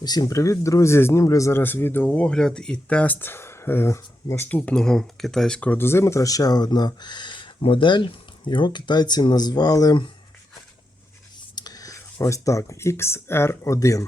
Усім привіт, друзі! Знімлю зараз відеоогляд і тест е, наступного китайського дозиметра. Ще одна модель. Його китайці назвали ось так: XR1.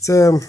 Це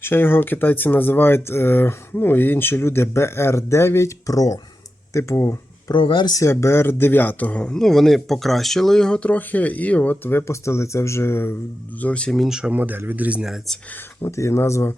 ще його китайці називають, е, ну і інші люди BR9 Pro. Типу. Про версія BR9. Ну, вони покращили його трохи, і от випустили це вже зовсім інша модель, відрізняється. От і назва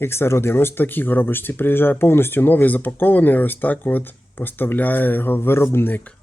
XR1. Ось такі коробочці приїжджає повністю новий запакований. Ось так от поставляє його виробник.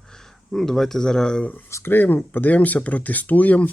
Ну, Давайте зараз вскриємо, подивимося, протестуємо.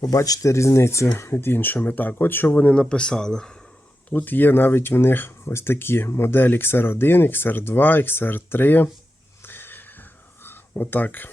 Побачите різницю від іншими. Так, от що вони написали. Тут є навіть в них ось такі моделі XR1, XR2, XR3. Отак.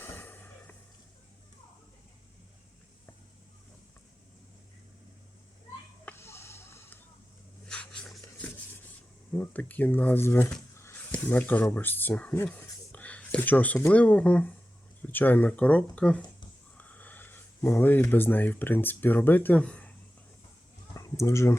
Ось такі назви на коробочці. Ну, Нічого особливого. Звичайна коробка. Могли і без неї, в принципі, робити. Дуже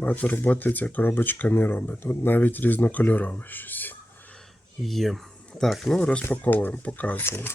Багато роботи ця коробочка не робить. Тут навіть різнокольорове щось є. Так, ну розпаковуємо, показуємо.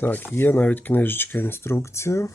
Так, є навіть книжечка інструкція.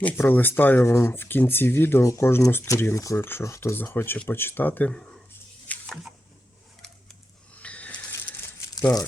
Ну, Пролистаю вам в кінці відео кожну сторінку, якщо хтось захоче почитати. Так,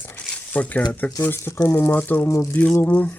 пакетик ось в такому матовому білому.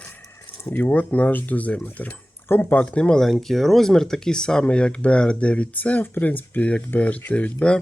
І от наш дозиметр. Компактний, маленький. Розмір такий самий, як BR9C, в принципі, як BR9B.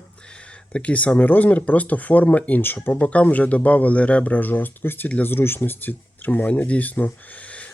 Такий самий розмір, просто форма інша. По бокам вже додали ребра жорсткості для зручності тримання. Дійсно,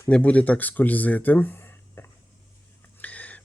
не буде так скользити.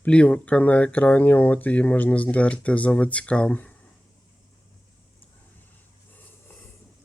Плівка на екрані, от її можна здерти заводська.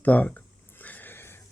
Так.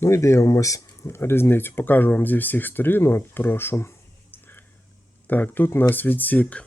Ну і дивимось різницю. Покажу вам зі всіх сторін. От, прошу. Так, тут у нас відсік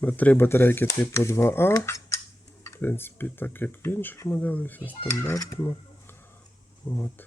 на три батарейки типу 2А. В принципі, так як в інших моделях, все стандартно. От.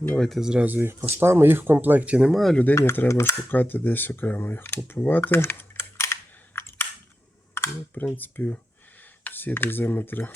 Давайте зразу їх поставимо. Їх в комплекті немає, людині треба шукати десь окремо їх купувати. Ну, в принципі, всі дозиметри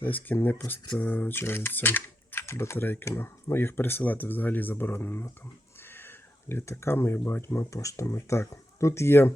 китайські не постачаються батарейками. Ну, їх пересилати взагалі заборонено там літаками і багатьма поштами. Так, тут є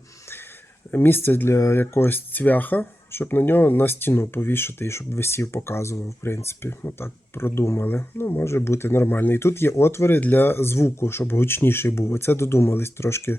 місце для якогось цвяха, щоб на нього на стіну повішати і щоб висів, показував, в принципі. Ну так, продумали. Ну, може бути нормально. І тут є отвори для звуку, щоб гучніший був. Оце додумались трошки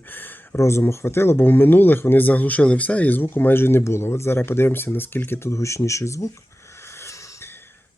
розуму хватило, бо в минулих вони заглушили все і звуку майже не було. От зараз подивимося, наскільки тут гучніший звук.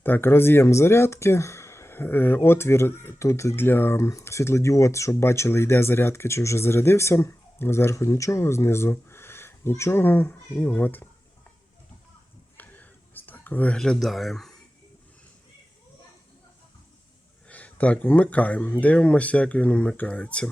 Так, роз'єм зарядки. Е, Отвір тут для світлодіод, щоб бачили, йде зарядка чи вже зарядився. Зверху нічого, знизу нічого. І от так виглядає. Так, вмикаємо. Дивимося, як він вмикається.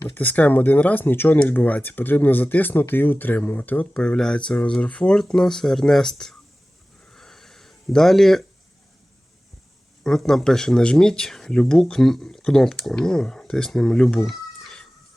Натискаємо один раз, нічого не відбувається. Потрібно затиснути і утримувати. От появляється Розерфорд нас, Ернест. Далі, от нам пише нажміть любу кнопку. Ну, тиснемо любу.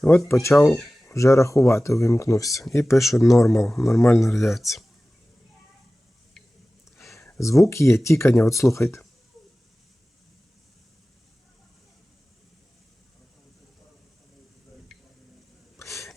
От почав вже рахувати, увімкнувся. І пише Normal, нормальна радіація. Звук є, тікання, от слухайте.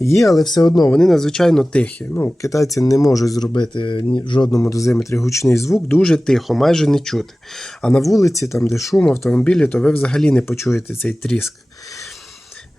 Є, але все одно вони надзвичайно тихі. Ну, Китайці не можуть зробити в жодному дозиметрі гучний звук, дуже тихо, майже не чути. А на вулиці, там, де шум, автомобілі, то ви взагалі не почуєте цей тріск.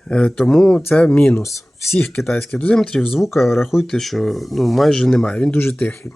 Е, тому це мінус. Всіх китайських дозиметрів звука рахуйте, що ну, майже немає. Він дуже тихий.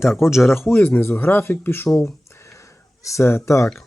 Так, отже, рахує, знизу графік пішов. Все, так.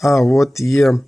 А, от є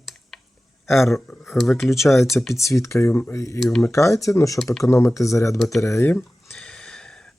R виключається підсвітка і вмикається, ну, щоб економити заряд батареї.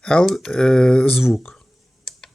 L е, звук.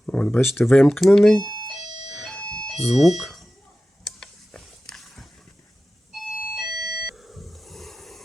От, бачите, вимкнений звук.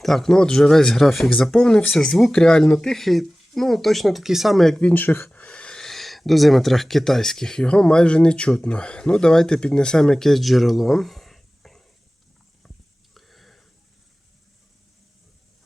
Так, ну от вже весь графік заповнився. Звук реально тихий. Ну, точно такий самий, як в інших дозиметрах китайських. Його майже не чутно. Ну, давайте піднесемо якесь джерело.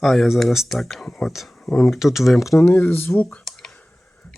А, я зараз так. От. Тут вимкнений звук.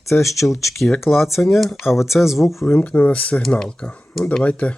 Це щелчки клацання, а оце звук вимкнена сигналка. Ну, давайте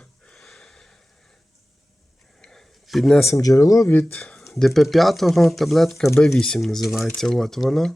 піднесемо джерело від ДП5 таблетка B8 називається. От вона.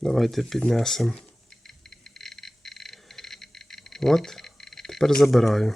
Давайте піднесемо. От. Тепер забираю.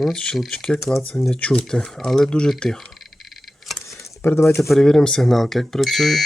От щелчки клацання чути, але дуже тихо. Тепер давайте перевіримо сигналки, як працює.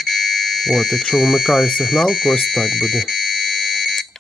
От, якщо вмикаю сигналку, ось так буде.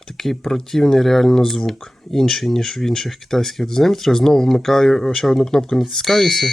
Такий противний реально звук. Інший, ніж в інших китайських дозиметрах. Знову вмикаю, ще одну кнопку натискаюся.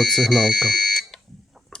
От сигналка.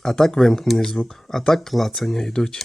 А так вимкнений звук. А так клацання йдуть.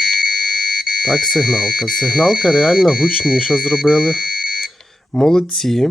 Так, сигналка. Сигналка реально гучніше зробили. Молодці.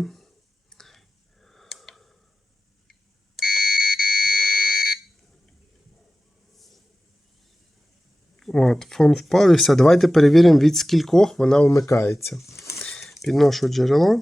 От, фон впав і все. Давайте перевіримо, від скількох вона вмикається. Підношу джерело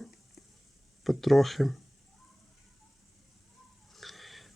потрохи.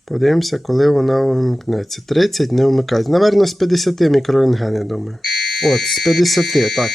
Подивимося, коли вона вимкнеться. 30 не вмикається. Наверно, з 50 мікрорентген, я думаю. От, з 50, так.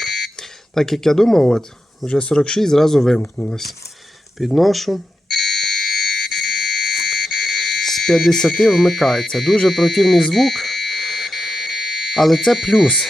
Так як я думав, от, вже 46 зразу вимкнулось. Підношу. З 50 вмикається. Дуже противний звук. Але це плюс.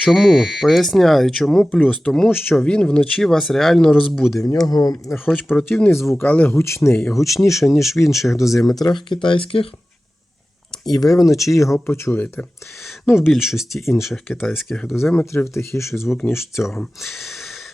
Чому? Поясняю, чому плюс? Тому що він вночі вас реально розбуде. В нього, хоч противний звук, але гучний. Гучніше, ніж в інших дозиметрах китайських. І ви вночі його почуєте. Ну, в більшості інших китайських дозиметрів тихіший звук, ніж цього.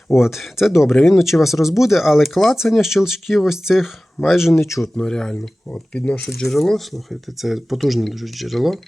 От, Це добре. Він вночі вас розбуде, але клацання щелчків ось цих майже не чутно, реально. От, Підношу джерело, слухайте, це потужне дуже джерело.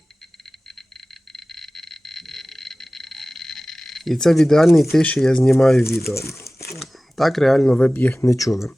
І це в ідеальній тиші я знімаю відео. Так реально ви б їх не чули.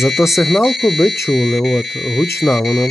Зато сигналку ви чули. От, гучна вона.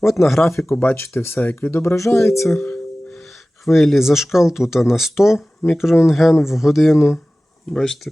От на графіку бачите все, як відображається. Хвилі зашкал тут на 100 мікрорентген в годину. Бачите,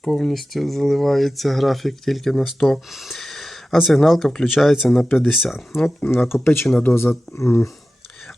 повністю заливається графік тільки на 100. А сигналка включається на 50. От накопичена доза.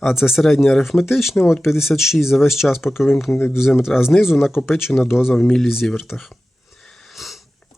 А це середнє арифметичне, от 56 за весь час, поки вимкнений дозиметр, а знизу накопичена доза в мілізівертах.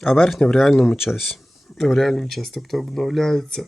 А верхня в реальному часі. В реальному часі, тобто обновляється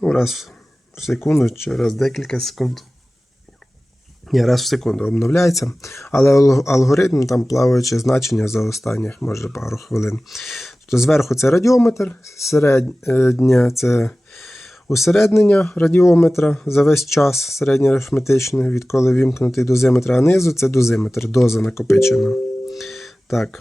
ну, раз в секунду чи раз декілька секунд. Ні, раз в секунду обновляється. Але алгоритм там плаваюче значення за останніх, може, пару хвилин. Тобто зверху це радіометр, середня це усереднення радіометра за весь час середньоарифметичний, відколи вімкнутий дозиметр, а низу це дозиметр, доза накопичена. Так.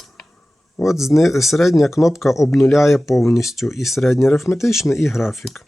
От середня кнопка обнуляє повністю і середньоарифметичне, і графік.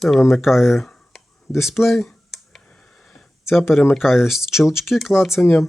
Це вимикає дисплей. Ця перемикає щелчки клацання.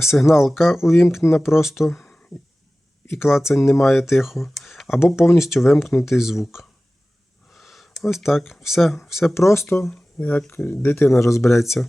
Сигналка увімкнена просто і клацань немає тихо. Або повністю вимкнутий звук. Ось так. Все, все просто, як дитина розбереться.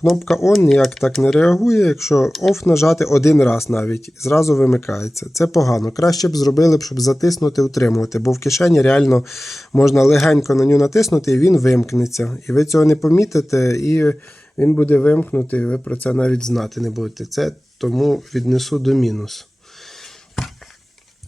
Кнопка ON ніяк так не реагує. Якщо OFF нажати один раз навіть, зразу вимикається. Це погано. Краще б зробили щоб затиснути, утримувати, бо в кишені реально можна легенько на нього натиснути, і він вимкнеться. І ви цього не помітите, і він буде вимкнутий, і ви про це навіть знати не будете. Це тому віднесу до мінус.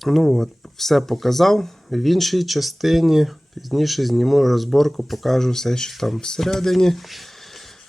Ну от, все показав. В іншій частині пізніше зніму розборку, покажу все, що там всередині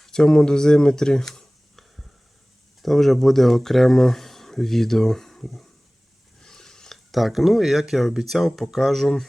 в цьому дозиметрі. То вже буде окремо відео. Так, ну і як я обіцяв, покажу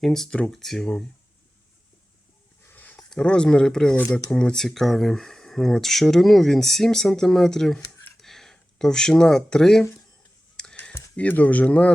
інструкцію. Розміри прилада, кому цікаві. От, в ширину він 7 см, товщина 3 і довжина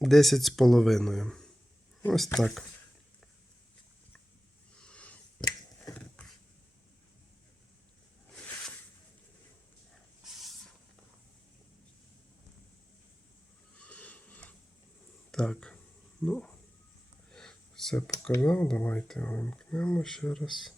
10 з половиною. Ось так. Так, ну, все показав. Давайте вимкнемо ще раз.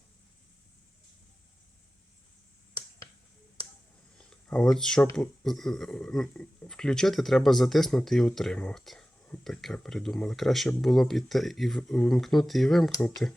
А от щоб е, е, включити, треба затиснути і утримувати. Таке придумали. Краще було б і, те, і вимкнути, і вимкнути,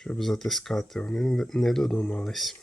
щоб затискати. Вони не додумались.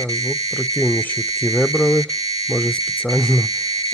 Да, звук противніший такий вибрали. Може спеціально.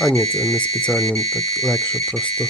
А ні, це не спеціально, так легше просто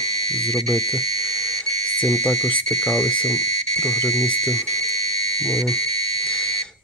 зробити. З цим також стикалися програмісти. Мої.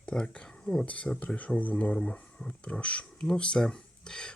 Так, ну от все прийшов в норму. От прошу. Ну все.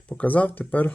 Показав тепер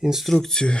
інструкцію.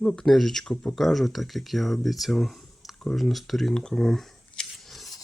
Ну, книжечку покажу, так як я обіцяв. Кожну сторінку вам.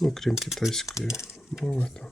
Ну, крім китайської мови. То.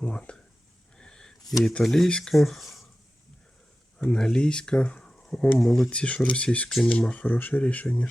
От. І італійська, англійська. О, молодці, що російської нема. Хороше рішення.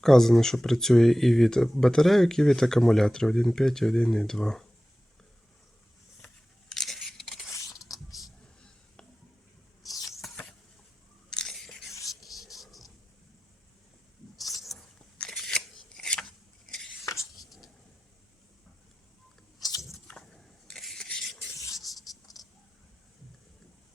Вказано, що працює і від батарейок, і від акумуляторів 1.5 і 1.2.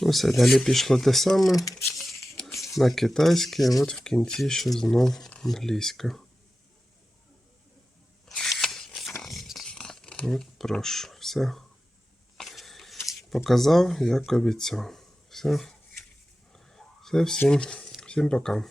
Ну все, далі пішло те саме. На китайське, от в кінці ще знов англійська. От прошу. Все. Показав, як обіцяв. Все. Все, всім, всім пока.